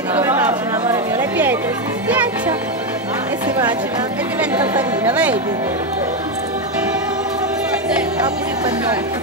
vedi come no, un amore mio, le pietre si schiaccia e si macina e diventa farina, vedi? Ho pure il pannello.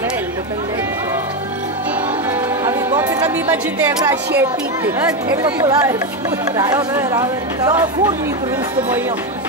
Bello, belletto. Avevo appena mi immagino dei bracci e pitti, è popolare, è No, no, no, no, furni questo moio.